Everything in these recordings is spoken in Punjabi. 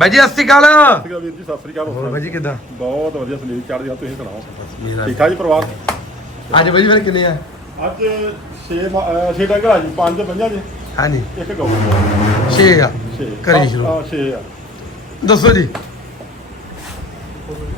ਬਾਈ ਜੀ ਸਤਿ ਸ਼੍ਰੀ ਅਕਾਲ। ਸਤਿ ਸ਼੍ਰੀ ਅਕਾਲ ਵੀਰ ਜੀ ਸਤਿ ਸ਼੍ਰੀ ਅਕਾਲ ਹੋਰ ਬਾਈ ਜੀ ਕਿਦਾਂ? ਬਹੁਤ ਵਧੀਆ ਸੰਦੀਪ ਚੜ੍ਹਦੀ ਆ ਤੁਸੀਂ ਸੁਣਾਓ? ਠੀਕ ਠਾਕ ਜੀ ਪਰਿਵਾਰ? ਅੱਜ ਬਾਈ ਜੀ ਫਿਰ ਕਿੰਨੇ ਆ? ਅੱਜ 6 6 ਡੰਗਾ ਜੀ 5 ਪੰਜਾਂ ਜੀ। ਹਾਂਜੀ। ਇੱਕ ਗਊ 6 ਆ। 6 ਕਰੀ ਸ਼ੁਰੂ। 6 ਆ। ਦੱਸੋ ਜੀ।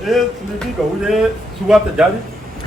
ਇਹ ਜੀ ਗਊ ਜੇ ਸੂਆ ਤੱਜਾ ਜੀ।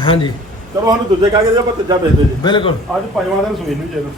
ਹਾਂਜੀ। ਚਲੋ ਸਾਨੂੰ ਦੂਜੇ ਕਾਗਜ਼ ਦੇ ਆਪਾਂ ਤੱਜਾ ਵੇਚਦੇ ਜੀ। ਬਿਲਕੁਲ। ਅੱਜ ਪੰਜਵਾਂ ਦਿਨ ਸੂਈ ਨੂੰ ਜੀ ਇਹਨੂੰ।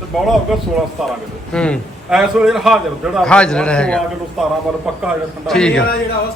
ਤੇ ਬੌਲਾ ਹੋਊਗਾ 16 17 ਕਿਲੋ। ਹੂੰ। ਐਸ ਵੇਲੇ ਹਾਜ਼ਰ ਜਿਹੜਾ ਹਾਜ਼ਰ ਜਿਹੜਾ ਹੈਗਾ। 16 ਕਿਲੋ 17 ਵਾਲਾ ਪੱਕਾ ਜਿਹੜਾ ਠੰਡਾ ਠੀਕ ਆ।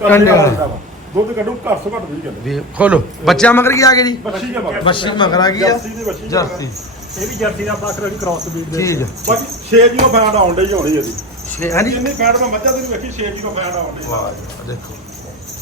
ਕੰਡੇ ਵਾਲਾ। ਜਿਹੜਾ ਵਾ। ਦੁੱਧ ਕੱਢੂ ਘੱਟ ਤੋਂ ਘੱਟ 20 ਕਿਲੋ ਵੀ ਖੋਲੋ। ਬੱਚਾ ਮਗਰ ਕੀ ਆ ਗਿਆ ਜੀ? ਬੱਛੀ ਦੇ ਮਗਰ। ਬੱਛੀ ਮਗਰ ਆ ਗਈ ਆ। ਜਰਸੀ ਦੀ ਬੱਛੀ ਦੇ ਮਗਰ। ਜਰਸੀ ਇਹ ਵੀ ਜਰਸੀ ਦਾ ਬੱਕਰਾ ਵੀ ਕ੍ਰਾਸ ਬਰੀਡ ਦੇ ਠੀਕ ਆ। ਬਾਕੀ 6 ਜੀਰੋ ਫੈਂਡ ਆਉਣ ਡਈ ਹੋਣੀ ਇਹਦੀ। ਛੇ ਹਾਂਜੀ? ਜਿੰਨੀ ਫੈਂਡ ਮੈਂ ਮੱਝਾਂ ਦੀ ਨੀ ਵੇਖੀ 6 ਜੀਰੋ ਫੈਂਡ ਆਉਣ ਡਈ। ਵਾਹ ਜੀ, ਦੇਖੋ।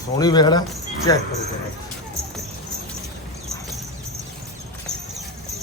ਸੋਹਣੀ ਵੇਖੜਾ ਚੈੱਕ ਕਰੋ ਜਰਾ।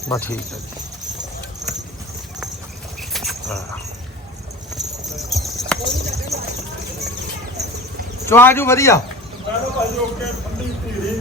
ਬਸ ਠੀਕ ਹੈ ਜੀ। ਹਾਂ। ਚਵਾਜੂ ਵਧੀਆ। ਮੈਂ ਤਾਂ ਭਾਈ ਓਕੇ ਠੰਡੀ ਧੀਰੀ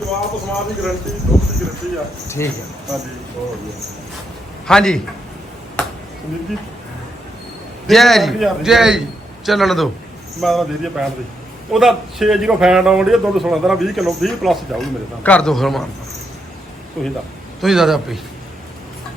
ਜਵਾਬ ਉਸਮਾਨ ਦੀ ਗਾਰੰਟੀ ਦੁੱਧ ਦੀ ਗਾਰੰਟੀ ਆ। ਠੀਕ ਹੈ ਹਾਂਜੀ ਬਹੁਤ ਵਧੀਆ ਹਾਂਜੀ। ਸੁਨੀਲ ਜੀ। ਜੈ ਜੀ ਜੈ ਜੀ। ਚੱਲਣ ਦੋ। ਮੈਂ ਤਾਂ ਦੇ ਦਈਏ ਪੈਣ ਦੀ। ਉਹਦਾ 6 ਜੀਰੋ ਫੈਂਡ ਆਉਣ ਡਈ ਆ, ਦੁੱਧ 16 ਦਾ 20 ਕਿਲੋ 20 ਪਲੱਸ ਜਾਊਗੀ ਮੇਰੇ ਸਾਹਮਣੇ ਕਰ ਦੋ ਫਰਮਾਨ ਤੁਸੀਂ ਦਾ ਤੁਸੀਂ ਦੱਸ ਆਪੇ।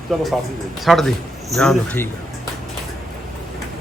ਚਲੋ ਸਾਥੀ ਦੇ। ਛੱਡ ਦੇ। ਜਾਣ ਦੋ ਠੀਕ ਹੈ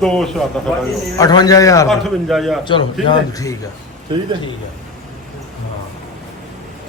ਦੋ ਸ਼ਰਾਦਾ ਫਿਰ 58000 58000 ਚਲੋ ਦੋ ਠੀਕ ਹੈ ਠੀਕ ਹੈ। ਠੀਕ ਹੈ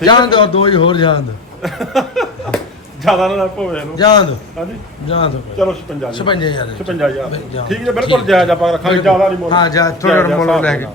ਹੈ। ਦੋ ਦੋ ਹੀ ਹੋਰ ਜਾਣ ਦੋ ਜ਼ਿਆਦਾ ਨਾ ਭੋਵੇ ਇਹਨੂੰ। ਜਾਣ ਦੋ ਹਾਂਜੀ? ਜਾਣ ਦੋ ਚਲੋ 56 ਜੀ 55000 56000 ਜਾਣ। ਠੀਕ ਹੈ ਬਿਲਕੁਲ ਜਾਇਜ਼ ਆਪਾਂ ਰੱਖਾਂਗੇ ਜ਼ਿਆਦਾ ਨਹੀਂ ਮੁੱਲ। ਹਾਂ ਜਾ ਥੋੜਾ ਮੁੱਲ ਲੈ ਕੇ।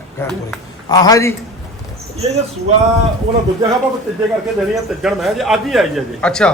ਆਹਾ ਜੀ। ਇਹ ਜੇ ਸੂਆ ਉਹਨਾਂ ਦੂਜਾ ਖਾਪਾ ਤੀਜੇ ਕਰਕੇ ਦੇਣੀ ਆ ਤੀਜਣ ਮੈਂ ਜੇ ਅੱਜ ਹੀ ਆਈ ਹੈ ਜੀ। ਅੱਛਾ।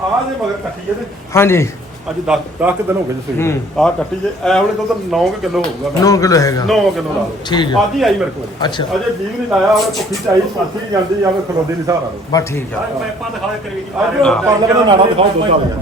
ਆ ਜੇ ਮਗਰ ਕੱਟੀ ਜੇ ਤੇ। ਹਾਂਜੀ। ਅੱਜ 10 10 ਦਿਨ ਹੋ ਗਏ ਜੀ ਸੂਈ ਹੂੰ। ਆ ਕੱਟੀ ਜੇ ਐ ਹੁਣੇ ਦੁੱਧ 9 ਕਿਲੋ ਹੋਊਗਾ 9 ਕਿਲੋ ਹੈਗਾ। 9 ਕਿਲੋ ਲਾ ਲਓ ਠੀਕ ਹੈ। ਅੱਜ ਹੀ ਆਈ ਮੇਰੇ ਕੋਲ ਅੱਛਾ। ਅਜੇ ਜੀਵ ਨਹੀਂ ਲਾਇਆ ਉਹਨੇ ਭੁੱਖੀ ਚਾਈ ਸਾਥੀ ਜਾਂਦੀ ਆਵੇ ਖਲੋਦੀ ਨਹੀਂ ਸਹਾਰਾ ਬਸ ਠੀਕ ਆ ਪੈਪਾਂ ਦਿਖਾ ਕਰੀ ਜੀ। ਅੱਜ ਪਰਲੇ ਬੰਨੇ ਨਾੜਾ ਦਿਖਾਓ ਦੁੱਧ ਵਾਲੀਆਂ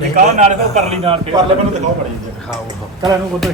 ਨਿਕਾਹ ਨਾਲ ਕੋ ਕਰ ਲਈ ਨਾਲ ਫਿਰ। ਪਰਲੇ ਬੰਨੇ ਦਿਖਾਓ ਬੜੀ ਜੀ। ਖਾਓ ਖਾਓ। ਕਰਾਂ ਨੂੰ ਬੋਤੋ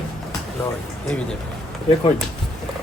ਲਓ ਜੀ, ਇਹ ਵੀ ਦੇਖੋ। ਦੇਖੋ ਜੀ।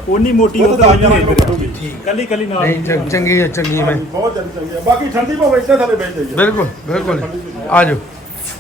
ਉਨੀ ਮੋਟੀ ਉਹ ਤਾਂ ਤਾਂ ਆਈਆਂ ਨਹੀਂ ਨਾਲ ਕੱਢੂਗੀ ਠੀਕ ਕੱਲੀ ਕੱਲੀ ਨਾਲ ਨਹੀਂ ਚੰਗੀ ਹੈ ਚੰਗੀ ਮੈਂ ਬਹੁਤ ਜਲਦੀ ਚੰਗੀ ਹੈ। ਬਾਕੀ ਠੰਡੀ ਭਾਵੇਂ ਇੱਥੇ ਥੱਲੇ ਬੈਠ ਜਾਈਏ। ਬਿਲਕੁਲ ਬਿਲਕੁਲ। ਆ ਜਾਓ।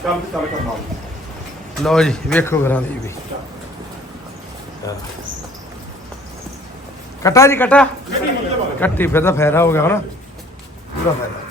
ਕੰਮ ਤੇ ਚੱਲ ਕਰਨਾ। ਲਓ ਜੀ ਵੇਖੋ ਘਰਾਂ ਦੀ ਵੀ। ਕਟਾ ਜੀ ਕਟਾ। ਕੱਟੀ ਫਿਰ ਤਾਂ ਫਾਇਦਾ ਹੋ ਗਿਆ ਹਨਾ ਪੂਰਾ ਫਾਇਦਾ।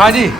ਹਾਂਜੀ।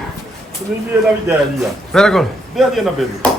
ਸੁਨੀਲ ਜੀ ਇਹਦਾ ਵੀ ਜਾਇਜ਼ ਹੀ ਆ। ਬਿਲਕੁਲ। ਦੇ ਦੀ 90 ਦੀ।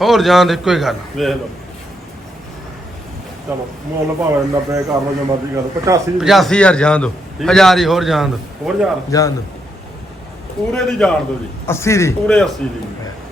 ਹੋਰ ਜਾਣ ਦੇ ਕੋਈ ਗੱਲ। ਵੇਖ ਲਓ। ਚਲੋ ਮੁੱਲ ਭਾਵੇਂ 90 ਕਰ ਲਓ ਜੋ ਮਰਜ਼ੀ ਕਰ ਲਓ। 85 ਦੀ। 85000 ਜਾਣ ਦੋ। ਠੀਕ। ਹੀ ਹੋਰ ਜਾਣ ਦੋ। ਹੋਰ ਯਾਰ ਜਾਣ ਦੋ। ਪੂਰੇ ਦੀ ਜਾਣ ਦਿਓ ਜੀ। 80 ਦੀ। ਪੂਰੇ 80 ਦੀ।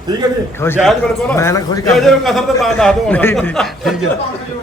ਠੀਕ ਹੈ ਜੀ? ਖੁਸ਼- ਜਾਇਜ਼ ਬਿਲਕੁਲ ਮੈਂ ਨਾ ਖੁਸ਼ ਕਰ- ਜੇ ਕਸਰ ਤੇ ਤਾਂ ਦੱਸ ਦੋ ਹੁਣ ਨਹੀਂ ਨਹੀਂ ਠੀਕ ਹੈ।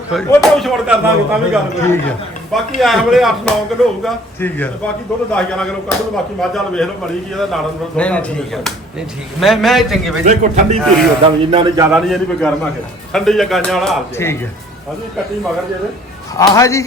ਕੋਈ- ਉਹ ਤਾਂ ਛੋੜ ਕਰ ਦਾਂਗੇ ਤਾਂ ਵੀ ਗੱਲ ਕੋਈ ਠੀਕ ਹੈ। ਬਾਕੀ ਐ ਵੇਲੇ 8-9 ਕਿਲੋ ਹੋਊਗਾ। ਠੀਕ ਹੈ। ਤੇ ਬਾਕੀ ਦੁੱਧ 10-11 ਕਿਲੋ ਕੱਢ ਲਓ ਬਾਕੀ ਮੱਝ ਵਾਲ ਵੇਖ ਲਓ ਕੀ ਇਹਦਾ ਨਾੜਨ ਨੂੰ ਨਹੀਂ ਨਹੀਂ ਠੀਕ ਹੈ। ਨਹੀਂ ਠੀਕ। ਹੈ। ਮੈਂ ਮੈਂ ਚੰਗੇ ਬਾਈ ਜੀ। ਦੇਖੋ ਠੰਡੀ ਧੀਰੀ ਉਦਾਂ ਵੀ ਇਹਨਾਂ ਨੇ ਜ਼ਿਆਦਾ ਨਹੀਂ ਇਹਦੀ ਕੋਈ ਗਰਮ ਆ ਕੇ। ਠੰਡੀ ਜਾਂ ਗਾਂਜਾਂ ਵਾਲਾ ਹਾਲ ਜੀ ਠੀਕ ਹੈ। ਹਾਂਜੀ ਕੱਟੀ ਮਗਰ ਜੇ ਇਹਦੇ। ਆਹਾ ਜੀ।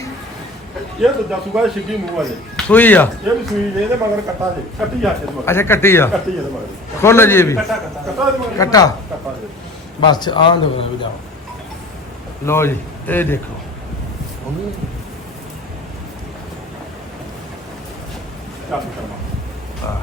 ਇਹ ਦੂਜਾ ਸੂਗਾ ਛਿੱਗੀ ਮੂੰਹ ਜੇ ਸੂਈ ਆ? ਇਹ ਵੀ ਸੂਈ ਜੇ ਇਹਦੇ ਮਗਰ ਕੱਟਾ ਜੇ ਕੱਟੀ ਆ ਇਹਦੇ ਮਗਰ। ਅੱਛਾ ਕੱਟੀ ਆ? ਕੱਟੀ ਇਹਦੇ ਮਗਰ। ਖੋਲੋ ਜੀ ਇਹ ਵੀ। ਕੱਟਾ ਇਹਦੇ ਮਗਰ। ਕੱਟਾ। ਕੱਟਾ ਜੇ। ਬਸ ਆਹ ਦੋ ਨਾ ਵੀ ਜਾਓ। ਲਓ ਜੀ ਇਹ ਦੇਖੋ। ਚੱਲ ਕਰਮਾ।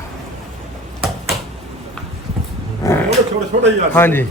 ਉਹ ਛੋਟੇ ਛੋਟੇ ਹੀ ਆ। ਹਾਂਜੀ।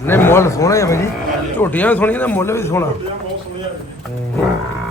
ਨੇ ਮੁੱਲ ਸੋਹਣਾ ਹੈ ਭਾਈ ਜੀ। ਝੋਟੀਆਂ ਵੀ ਸੋਹਣੀਆਂ ਤੇ ਮੁੱਲ ਵੀ ਸੋਹਣਾ। ਛੋਟੀਆਂ ਬਹੁਤ ਸੋਹਣੀਆਂ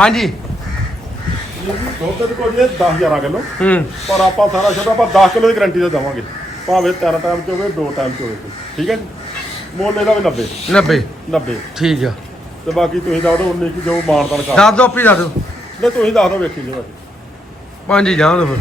ਹਾਂਜੀ। ਦੁੱਧ ਦੇ ਕੋਲ ਜੇ 10 11 ਕਿਲੋ। ਹੂੰ। ਪਰ ਆਪਾਂ ਸਾਰਾ ਛੋਟਾ ਆਪਾਂ 10 ਕਿਲੋ ਦੀ ਗਾਰੰਟੀ ਦਾ ਦੇਵਾਂਗੇ। ਭਾਵੇਂ ਤਿੰਨ ਟਾਈਮ ਚ ਹੋਵੇ ਦੋ ਟਾਈਮ ਚ ਹੋਵੇ। ਠੀਕ ਹੈ ਜੀ? ਮੁੱਲ ਇਹਦਾ ਵੀ 90 90 90 ਠੀਕ ਆ। ਤੇ ਬਾਕੀ ਤੁਸੀਂ ਦੱਸ ਦਿਓ 19 ਕਿ ਜੋ ਮਾਨਦਾਨ ਕਰ ਦੱਸ ਦੋ ਆਪੀ ਦੱਸ ਦਿਓ। ਨਹੀਂ ਤੁਸੀਂ ਦੱਸ ਦਿਓ ਵੇਖੀ ਜੀ ਬਾਕੀ ਪੰਜ ਹੀ ਜਾਣ ਦੋ ਫਿਰ।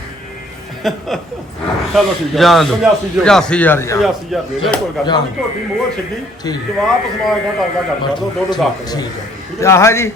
ਚਲੋ ਠੀਕ ਹੈ ਜਾਣ ਦਿਓ। 85 ਜੋ 85000 ਜਾਣ। 85000 ਦੇ। ਦੇ ਕੋਈ ਗੱਲ ਜਾਣ ਨਹੀਂ ਝੋਟੀ ਮੋਹਰ ਛੱਡੀ ਠੀਕ ਹੈ। ਜਵਾਬ ਸਮਾਜ ਦਾ ਟਾਂਗਾ ਕਰ ਦੋ ਦੁੱਧ ਦਾ ਠੀਕ ਹੈ ਤੇ ਆਹਾ ਜੀ।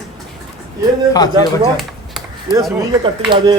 ਇਹ ਜੇ ਹਾਥੀ ਦੂਜਾ ਦਾ ਬੱਚਾ। ਇਹ ਸੂਈ ਜੇ ਕੱਟੀ ਅਜੇ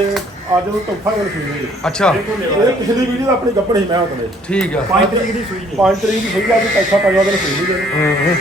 ਅੱਜ ਨੂੰ ਚੌਥਾ ਗੱਲ ਸੂਈ ਜੀ ਅੱਛਾ। ਇਹ ਪਿਛਲੀ ਵੀਡੀਓ ਆਪਣੀ ਗੱਪਣ ਸੀ ਮੈਂ ਉਤਲੇ ਠੀਕ ਆ। 5 ਤਰੀਕ ਦੀ ਸੂਈ ਜੀ। 5 ਤਰੀਕ ਦੀ ਸੂਈ ਆ ਵੀ ਪੈਸਾ ਪੰਜਵਾਂ ਦਿਨ ਸੂਈ ਜੀ। ਹੂੰ ਹੂੰ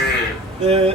ਤੇ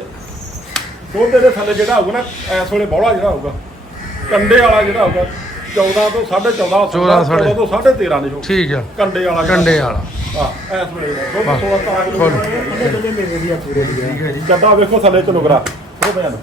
ਦੁੱਧ ਦੇ ਥੱਲੇ ਜਿਹੜਾ ਹੋਊਗਾ ਨਾ ਇਸ ਵੇਲੇ ਬੌਲਾ ਜਿਹੜਾ ਹੋਊਗਾ ਕੰਡੇ ਵਾਲਾ ਜਿਹੜਾ ਹੋਊਗਾ 14 ਤੋਂ 14.5 14 14 ਤੋਂ 13.5 ਨਹੀਂ ਹੋਊ ਠੀਕ ਆ। ਕੰਡੇ ਵਾਲਾ ਜਿਹੜਾ- ਕੰਡੇ ਵਾਲਾ। ਹਾਂ ਇਸ ਵੇਲੇ ਦਾ। ਦੁੱਧ ਵਾਹ। 16 17 ਕਿਲੋ ਫੁੱਲ। ਉਹਨੇ ਜਿਹੜੇ ਮੇਰੇ ਦੀ ਆ ਪੂਰੇ ਦੀ ਆ ਠੀਕ ਹੈ ਜੀ ਜੱਦਾ ਵੇਖੋ ਥੱਲੇ ਚ ਨੁਕਰਾ। ਉਹ ਬਿਆਨ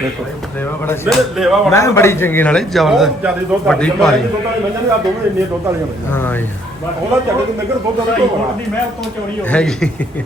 ਦੇਖੋ ਲੇਵਾ ਬੜਾ ਸੀ ਨਹੀਂ ਲੇਵਾ ਬੜਾ ਮੈਂ ਬੜੀ ਚੰਗੀ ਨਾਲੇ ਬਹੁਤ ਜ਼ਬਰਦਸਤ ਜ਼ਿਆਦਾ ਦੁੱਧ ਵੱਡੀ ਭਾਰੀ। ਦੁੱਧ ਵਾਲੀ ਮੈਂ ਕਹਿੰਦਾ ਆ ਦੋਵੇਂ ਇੰਨੀਆਂ ਦੁੱਧ ਵਾਲੀਆਂ ਨੇ ਹਾਂ ਜੀ। ਉਹਦਾ ਚੱਡੇ ਤੋਂ ਨਿਕਲ ਦੁੱਧ ਦਾ ਢਾਈ ਫੁੱਟ ਦੀ ਮੈਂ ਉਤੋਂ ਚੋਰੀ ਹੋ ਗਈ। ਹੈਗੀ।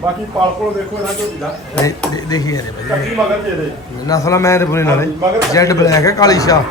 ਬਾਕੀ ਪਾਲ ਕੋਲ ਦੇਖੋ ਇਹਦਾ ਝੋਟੀ ਦਾ ਦੇ- ਦੇ- ਦੇਖੀ ਇਹਦੇ ਭਾਈ ਕੱਟੀ ਮਗਰ ਜੇ ਦੇ ਨਸਲਾਂ ਮੈਂ ਤੇ ਪੂਰੀ ਨਾਲੇ। ਜੈਡ ਬਲੈਕ ਹੈ ਕਾਲੀ ਸ਼ਾਹ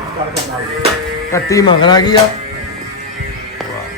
ਕੱਟੀ ਮਗਰ ਆ ਗਈ ਆ।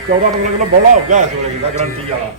14 15 ਕਿਲੋ ਬੋਲਾ ਹੋ ਗਿਆ ਇਸ ਵੇਲੇ ਦਾ ਗਰੰਟੀ ਵਾਲਾ।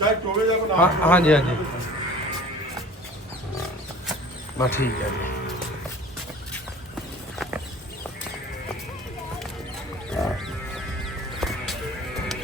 ਚਾਹੇ ਚੋਵੇ ਜਾਂ ਕੋਈ ਹਾਂ ਨਾ ਹਾਂਜੀ ਹਾਂਜੀ। ਬਸ ਠੀਕ ਹੈ ਜੀ।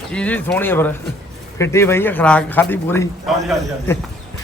ਚੀਜ਼ ਹੀ ਸੋਹਣੀ ਹੈ ਪਰ ਫਿੱਟੀ ਪਈ ਹੈ ਖਰਾਕ ਖਾਦੀ ਪੂਰੀ। ਹਾਂਜੀ ਹਾਂਜੀ ਹਾਂਜੀ।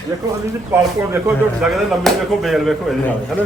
ਦੇਖੋ ਹਲੀ ਦੀ ਪਾਲ ਕੋਲ ਦੇਖੋ ਝੋਟੀ ਦਾ ਕਹਿੰਦੇ ਲੰਮੀ ਵੇਖੋ ਬੇਲ ਵੇਖੋ ਇਹਦੇ ਨਾਲ ਹੈਨਾ?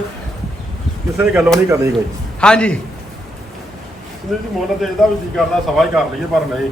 ਕਿਸੇ ਨੇ ਗੱਲੋਂ ਨਹੀਂ ਕਰਨੀ ਕੋਈ। ਹਾਂਜੀ। ਸੁਨੀਲ ਜੀ ਤੇ ਇਹਦਾ ਵੀ ਜੀ ਕਰਦਾ ਸਵਾ ਹੀ ਕਰ ਲਈਏ ਪਰ ਨਹੀਂ।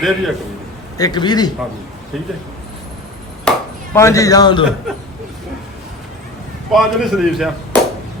ਦੇ ਦੀ ਇੱਕ ਵੀ ਇੱਕ ਵੀਹ ਦੀ? ਹਾਂਜੀ ਠੀਕ ਹੈ। ਪੰਜ ਹੀ ਜਾਣ ਦੋ। ਪੰਜ ਨਹੀਂ ਸਲੀਪ ਸਿਆ।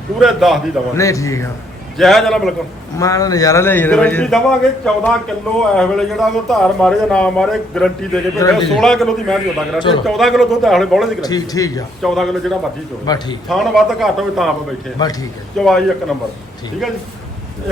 ਪੂਰੇ 10 ਦੀ ਦਵਾਂਗੇ। ਨਹੀਂ ਠੀਕ ਆ। ਜੈ ਜਲਾ ਬਿਲਕੁਲ। ਮੈਂ ਨਾ ਨਜ਼ਾਰਾ ਲੈ ਜਾਣਾ ਗਰੰਟੀ ਦਵਾਂਗੇ 14 ਕਿਲੋ ਇਸ ਵੇਲੇ ਜਿਹੜਾ ਉਹ ਧਾਰ ਮਾਰੇ ਜਾਂ ਨਾ ਮਾਰੇ ਗਰੰਟੀ ਦੇ ਕੇ ਭੇਜਿਆ। Guarantee। 16 ਕਿਲੋ ਦੀ ਮੈਂ ਝੋਟਾ ਗਰੰਟੀ ਚਲੋ। 14 ਕਿਲੋ ਦੁੱਧ ਆਲੇ ਬੋਲੇ ਦੀ ਗਰੰਟੀ ਠੀਕ ਠੀਕ ਆ। 14 ਕਿਲੋ ਜਿਹੜਾ ਮਰਜ਼ੀ ਚੋਵੇ। ਬਸ ਠੀਕ। ਥਾਣ ਵੱਧ ਘੱਟ ਹੋਵੇ ਤਾਂ ਆਪ ਬੈਠੇ। ਬਸ ਠੀਕ ਹੈ ਚਵਾਈ ਇੱਕ ਨੰਬਰ। ਠੀਕ। ਹੈ ਜੀ?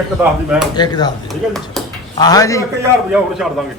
ਇੱਕ 10 ਦੀ ਮੈਂ। ਇੱਕ ਦੱਸ ਦੇ। ਠੀਕ ਹੈ ਜੀ? ਆਹ ਜੀ। 1000 ਰੁਪਇਆ ਹੋਰ ਛੱਡ ਦਾਂਗੇ।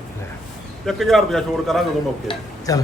1000 ਰੁਪਇਆ ਛੋੜ ਕਰਾਂਗੇ ਉਦੋਂ ਮੌਕੇ। ਚੱਲ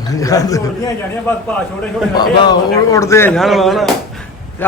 ਜਾਣੀਆਂ ਬਸ ਭਾ ਛੋੜੇ ਛੋੜੇ ਉੜਦੇ ਜਾਣ ਵਾਲਾ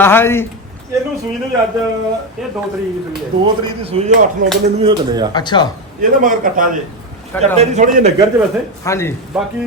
ਆਹ ਜੀ। ਇਹਨੂੰ ਸੂਈ ਨੂੰ ਅੱਜ ਇਹ 2 ਤਰੀਕ ਦੀ ਹੈ 2 ਤਰੀਕ ਦੀ ਸੂਈ 8 9 ਦਿਨ ਵੀ ਹੋ ਚੱਲੇ ਆ। ਅੱਛਾ। ਇਹਦਾ ਮਗਰ ਇਕੱਠਾ ਜੇ। ਕੱਟਾ। ਕੱਟੇ ਦੀ ਥੋੜੀ ਜਿਹੀ ਨਿੱਗਰ ਚ ਵੈਸੇ। ਹਾਂਜੀ। ਬਾਕੀ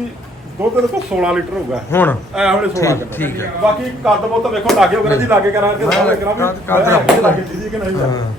ਦੁੱਧ ਦੇ ਕੋਲ 16 ਲੀਟਰ ਹੋਊਗਾ। ਹੁਣ? ਐ ਹੁਣੇ 16 ਠੀਕ- ਕਿਲੋ ਠੀਕ ਹੈ। ਬਾਕੀ ਕੱਦ ਬੁੱਤ ਵੇਖੋ ਲਾਗੇ ਹੋਗਾ ਜੀ ਲਾਗੇ ਕਰਾਂਗੇ ਸਾਰੇ ਕਰਾਂਗੇ। ਕੱਦ- ਕੱਦ ਆ। ਲਾਗੇ ਜੀ ਕਿ ਨਹੀਂ? ਹਾਂ।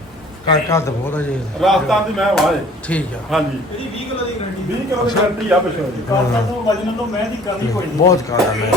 ਕਾ ਕਾ ਤਾਂ ਬਹੁਤ ਆ ਜੀ। ਰਾਜਸਥਾਨ ਦੀ ਮੈਂ ਵਾਏ ਠੀਕ ਆ। ਹਾਂਜੀ। ਇਹਦੀ 20 ਕਿਲੋ ਦੀ ਗਰੰਟੀ 20 ਕਿਲੋ ਦੀ ਗਰੰਟੀ ਆ ਪਿਛੋ ਜੀ ਕਾਲਸਾ ਤੋਂ ਵਜਨ ਤੋਂ ਮੈਂ ਦੀ ਕਰਨੀ ਕੋਈ ਨਹੀਂ ਬਹੁਤ ਕਾਲਾ ਮੈਂ।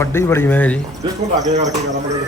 ਵੱਡੀ ਬੜੀ ਮੈਂ ਜੀ। ਦੇਖੋ ਲਾਗੇ ਕਰਕੇ ਕਰਾਂ ਮਤਲਬ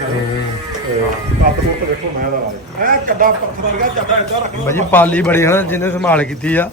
ਕੱਦ ਬੁੱਤ ਵੇਖੋ ਮੈਂ ਦਾ ਵਾਏ ਐ ਕੱਦਾ ਪੱਥਰ ਵਰਗਾ ਚੱਡਾ ਏਦਾਂ ਰੱਖ ਲਓ। ਬਾਜੀ ਪਾਲੀ ਬੜੀ ਹੈ ਜਿਹਨੇ ਸੰਭਾਲ ਕੀਤੀ ਆ।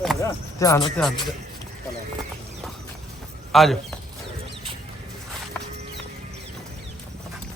ਧਿਆਨ ਨਾਲ, ਧਿਆਨ ਨਾਲ। ਆ ਜਾ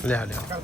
ਲਿਆ ਲਿਆ।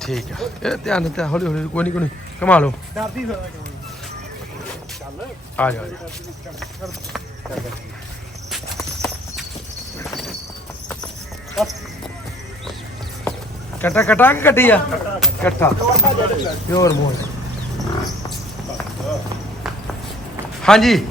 ਠੀਕ ਆ। ਇਹ ਧਿਆਨ ਨਾਲ ਧਿਆਨ ਹੌਲੀ ਹੌਲੀ ਕੋਈ ਨਹੀਂ ਕੋਈ ਨਹੀਂ। ਕਮਾ ਲਓ। ਡਰਦੀ ਕਿਉਂ? ਨਹੀਂ? ਚੱਲ। ਆ ਜਾ ਆ ਜਾ ਕਟਾ ਕਟਾ ਕਿ ਕੱਟੀ ਆ? ਕੱਟਾ ਪਿਓਰ ਮੋਲ ਹਾਂਜੀ। ਜੀ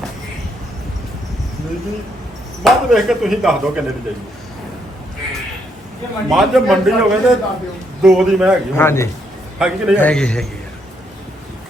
ਮੱਝ ਵੇਖ ਕੇ ਤੁਸੀਂ ਦੱਸ ਦਿਓ ਕਿੰਨੇ ਦੀ ਚਾਹੀਦੀ ਮੱਝ ਮੰਡੀ ਹੋਵੇ ਤੇ ਦੋ ਦੀ ਮੈਂ ਹੈਗੀ। ਹਾਂਜੀ। ਹੈਗੀ ਕਿ ਨਹੀਂ ਹੈਗੀ? ਹੈਗੀ।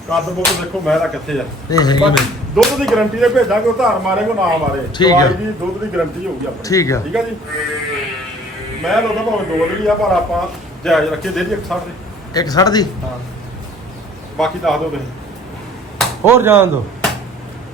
ਕੱਦ ਬੁੱਤ ਦੇਖੋ ਮੈਂ ਦਾ ਕਿੱਥੇ ਆ। ਨਹੀਂ ਹੈਗੀ ਬਾਕੀ ਮੈਂ ਦੁੱਧ ਦੀ ਗਾਰੰਟੀ ਦੇ ਭੇਜਾਂਗੇ ਉਹ ਧਾਰ ਮਾਰੇਗਾ ਨਾ ਮਾਰੇ। ਠੀਕ। ਦਵਾਈ ਦੀ ਦੁੱਧ ਦੀ ਗਾਰੰਟੀ ਹੋਊਗੀ ਆਪਣੀ। ਠੀਕ ਆ। ਠੀਕ ਆ ਜੀ? ਮੈਂ ਲੋਕਾਂ ਭਾਵੇਂ ਦੋ ਦੀ ਆ ਪਰ ਆਪਾਂ ਜਾਇਜ਼ ਰੱਖੇ ਦੇ ਦੀ 160 ਦੀ। ਇੱਕ ਸੜ ਦੀ? ਹਾਂ। ਬਾਕੀ ਦੱਸ ਦਿਓ ਤੁਸੀਂ। ਹੋਰ ਜਾਣ ਦੋ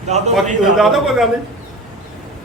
ਦੱਸ ਦੋ ਬਾਕੀ ਤੁਸੀਂ ਦੱਸ ਦਿਓ ਕੋਈ ਗੱਲ ਨਹੀਂ।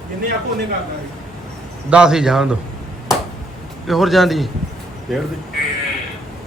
ਜਿੰਨੇ ਆਖੋ ਉਹਨੇ ਕਰਨਾ ਹੈ 10 ਹੀ ਜਾਣ ਦੋ ਤੇ ਹੋਰ ਜਾਂਦੀ ਡੇਢ ਦੀ।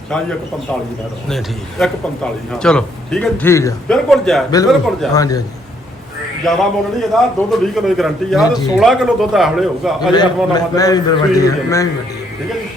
ਸ਼ਾਹ ਜੀ 145 ਦੀ ਲੈ ਲਓ ਨਹੀਂ ਠੀਕ 145 ਹਾਂ। ਚਲੋ। ਠੀਕ ਹੈ ਜੀ? ਠੀਕ ਆ। ਬਿਲਕੁਲ ਜਾਇਜ਼ ਬਿਲਕੁਲ। ਜਾਇਜ਼। ਹਾਂਜੀ ਹਾਂਜੀ। ਜ਼ਿਆਦਾ ਮੁੱਲ ਨਹੀਂ ਇਹਦਾ ਦੁੱਧ 20 ਕਿਲੋ ਦੀ ਗਾਰੰਟੀ ਆ। ਨਹੀਂ, ਤੇ ਠੀਕ। 16 ਕਿਲੋ ਦੁੱਧ ਆਹਲੇ ਹੋਊਗਾ। ਅਜੇ ਮੈਂ ਅੱਠਵਾਂ ਨਵਾਂ ਮੈਂ ਵੀ ਫਿਰ ਦਿਨ ਵੱਡੀ ਸੂਈ ਆ ਹੋਈ ਮੈਂ ਵੀ ਵੱਡੀ ਆ। ਠੀਕ ਹੈ ਜੀ?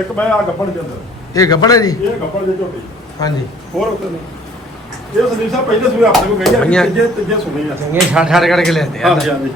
ਇੱਕ ਮੈਂ ਆ ਗੱਪਣ ਦੇ ਅੰਦਰ। ਇਹ ਗੱਬੜ ਹੈ ਜੀ? ਇਹ ਗੱਪਣ ਦੇ ਝੋਟੀ। ਹਾਂਜੀ। ਹੋਰ ਉੱਤੇ ਨਹੀਂ। ਇਹ ਸੰਦੀਪ ਸਾਹਿਬ ਪਹਿਲੇ ਸੂਏ ਆਪਣੇ ਕੋਲ ਗਈ ਆ ਪਈਆਂ। ਤੀਜੇ ਤੀਜੇ ਸੁਣੀ ਆ। ਇਹ ਛਾੜ ਛਾੜ ਕੱਢ ਕੇ ਲੈਂਦੇ ਆ। ਹਾਂਜੀ ਹਾਂਜੀ।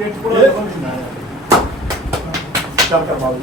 ਇਹ- ਚੱਲ ਕਰ ਮਾਲ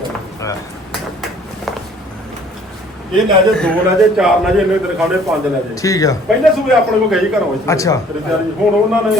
ਇਹ ਲੈ ਜੇ ਦੋ ਲੈ ਜੇ ਚਾਰ ਲੈ ਜੇ ਇਹਨੇ ਖਾਣੇ ਪੰਜ ਲੈ ਜੇ। ਠੀਕ ਆ। ਪਹਿਲੇ ਸੂਏ ਆਪਣੇ ਕੋਲ ਗਈ ਘਰੋਂ ਇਸ ਅੱਛਾ। ਖਰੀਦਦਾਰੀ ਹੁਣ ਉਹਨਾਂ ਨੇ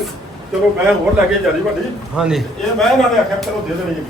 ਚਲੋ ਮੈਂ ਹੋਰ ਲੈ ਕੇ ਜਾਰੀ ਵੱਡੀ। ਹਾਂਜੀ। ਇਹ ਮੈਂ ਇਹਨਾਂ ਨੇ ਆਖਿਆ ਚਲੋ ਦੇ ਦੇਣੀ ਹੈਗੀ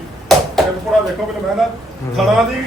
ਪੂਰਾ ਵੇਖੋ ਕਿ ਮੈਂ ਨਾ ਥਣਾ ਦੀ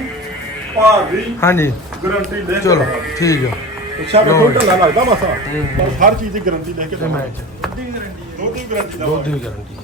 ਭਾਰ ਦੀ ਹਾਂਜੀ। ਗਾਰੰਟੀ ਲੈ ਚਲੋ। ਠੀਕ ਆ। ਅੱਛਾ ਵੇਖੋ। ਢੱਲਾ ਲੱਗਦਾ ਮਸਾ। ਪਰ ਹਰ ਚੀਜ਼ ਦੀ ਗਾਰੰਟੀ ਲੈ ਕੇ ਤੇ ਮੈਂ ਦੇਵਾਂਗੇ ਦੀ ਗਰੰਟੀ ਹੈ। ਦੁੱਧ ਦੀ ਗਾਰੰਟੀ ਦਾ ਦੁੱਧ ਦੀ ਗਾਰੰਟੀ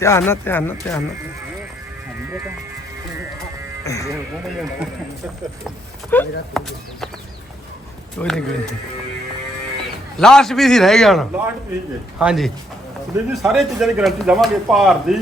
ਧਿਆਨ ਨਾਲ ਧਿਆਨ ਨਾਲ ਧਿਆਨ ਨਾਲ। ਕੋਈ ਨਹੀਂ ਕੋਈ ਨਹੀਂ। ਲਾਸਟ ਪੀਸ ਹੀ ਰਹਿ ਗਿਆ ਹੁਣ। ਲਾਸਟ ਪੀਸ ਜੇ ਹਾਂਜੀ। ਜੀ ਸਾਰੇ ਚੀਜ਼ਾਂ ਦੀ ਗਾਰੰਟੀ ਦੇਵਾਂਗੇ ਭਾਰ ਦੀ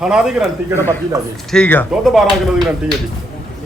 ਥਣਾ ਦੀ ਗਾਰੰਟੀ ਜਿਹੜਾ ਮਰਜ਼ੀ ਲੈ ਜੇ ਠੀਕ ਆ। ਦੁੱਧ 12 ਕਿਲੋ ਦੀ ਗਾਰੰਟੀ ਹੈ ਜੀ।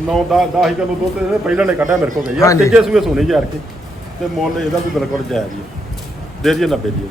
9 10 10 ਕਿਲੋ ਦੁੱਧ ਇਹਨੇ ਪਹਿਲਾਂ ਨੇ ਕੱਢਿਆ ਮੇਰੇ ਕੋਲ ਗਈ ਆ। ਹਾਂਜੀ। ਤੀਜੇ ਸੂਏ ਸੋਨੇ ਯਾਰ ਕੇ। ਤੇ ਮੁੱਲ ਇਹਦਾ ਵੀ ਬਿਲਕੁਲ ਜਾਇਜ਼ ਹੀ ਆ। ਦੇ ਜੀ 90 ਦੀ। ਵੀ।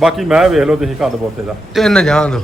ਬਾਕੀ ਮੈਂ ਵੇਖ ਲਓ ਤੁਸੀਂ ਕੱਦ ਬੋਤੇ ਦਾ। ਤਿੰਨ ਜਾਣ ਦੋ।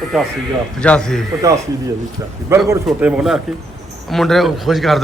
85000 85 85 ਦੀ ਹੈ ਜੀ 85 ਬਿਲਕੁਲ ਛੋਟੇ ਮੁੱਲ ਰੱਖੀ ਮੁੰਡੇ ਨੂੰ ਖੁਸ਼ ਕਰ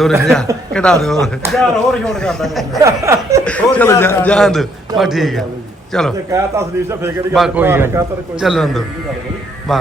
ਘਟਾ ਦਿਓ। ਯਾਰ ਹੋਰ ਛੋੜ ਕਰਦਾ ਕੋਈ ਚਲੋ ਜਾ- ਜਾਣ ਦੋ ਬਾ ਠੀਕ ਹੈ। ਚਲੋ। ਤੇ ਸਲੀਸ ਤੇ ਬਸ ਕੋਈ ਗੱਲ ਨਹੀਂ। ਚੱਲਣ ਦਿਓ। ਬਾ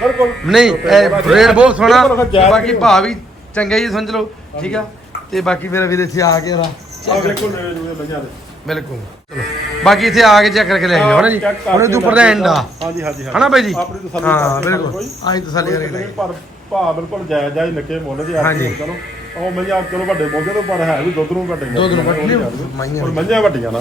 ਬਿਲਕੁਲ। ਨਹੀਂ ਇਹ ਰੇਟ ਬਹੁਤ ਸੋਹਣਾ। ਬਿਲਕੁਲ ਜਾਇਜ਼ ਬਾਕੀ ਭਾਅ ਵੀ ਚੰਗਾ ਹੀ ਸਮਝ ਲਓ ਠੀਕ ਆ? ਤੇ ਬਾਕੀ ਮੇਰਾ ਵੀਰ ਇੱਥੇ ਆ ਕੇ ਰਾ ਆ ਵੇਖੋ ਨਵੇਂ ਨਵੇਂ ਪੰਜਾਂ ਦੇ। ਬਿਲਕੁਲ। ਚਲੋ। ਬਾਕੀ ਇੱਥੇ ਆ ਕੇ ਚੈੱਕ ਕਰਕੇ ਲੈ ਜਾਓ ਹਨਾ ਜੀ ਚੈੱਕ ਕਰਕੇ ਹੁਣ ਇਹ ਉੱਪਰ ਦਾ। ਐਂਡ ਆ ਹਾਂਜੀ ਹਾਂਜੀ। ਹਨਾ ਬਾਈ ਜੀ? ਆਪਣੀ ਤਸੱਲੀ ਹਾਂ ਕਰਕੇ ਬਿਲਕੁਲ। ਕੋਈ- ਆਹੀ ਤਸੱਲੀ ਕੋਈ ਕਰਕੇ ਲੈ ਨਹੀਂ, ਪਰ ਭਾਅ ਬਿਲਕੁਲ ਜਾਇਜ਼ ਜਾਇਜ਼ ਨਿੱਕੇ ਮੁੱਲ ਦੇ ਆ ਹਾਂਜੀ। ਚਲੋ। ਉਹ ਮਈਆਂ ਚਲੋ ਵੱਡੇ ਮੁੱਲ ਤੋਂ ਪਰ ਹੈ ਵੀ ਦੁੱਧ ਨੂੰ ਵੱਡੇ ਦੁੱਧ ਨੂੰ ਵੱਡੀਆਂ, ਮਈਆਂ। ਹੁਣ ਮਈਆਂ ਵੱਡੀਆਂ ਨਾ।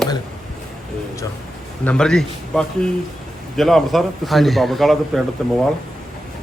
ਚਲੋ। ਨੰਬਰ ਜੀ? ਬਾਕੀ ਜ਼ਿਲ੍ਹਾ ਅੰਮ੍ਰਿਤਸਰ ਹਾਂਜੀ। ਤਹਿਸੀਲ ਬਾਬਕਾਲਾ ਤੇ ਪਿੰਡ ਤਿੰਮਵਾਲ।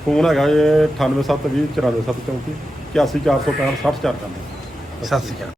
ਫੋਨ ਹੈਗਾ ਇਹ 98720 94734 81465 60 ਚਾਰ ਕਰਨਾ ਸਤਿ ਸ਼੍ਰੀ ਅਕਾਲ।